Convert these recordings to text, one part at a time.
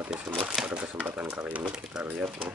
merpati semua pada kesempatan kali ini kita lihat ya.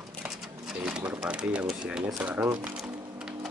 Si merpati yang usianya sekarang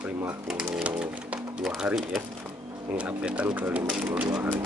52 hari ya. Ini updatean ke 52 hari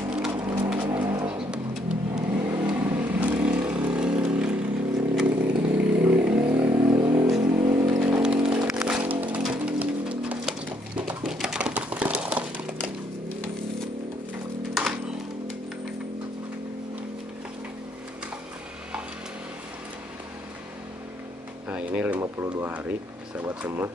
Nah ini 52 hari sahabat semua.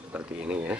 Seperti ini ya.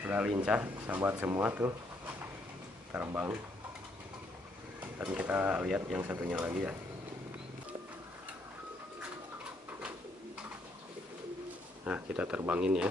Sudah lincah sahabat semua tuh. Terbang dan kita lihat yang satunya lagi ya Nah, kita terbangin ya.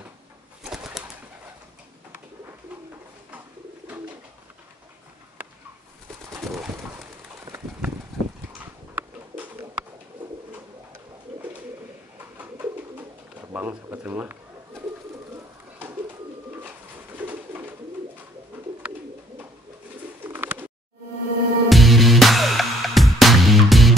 Terbang sahabat semua.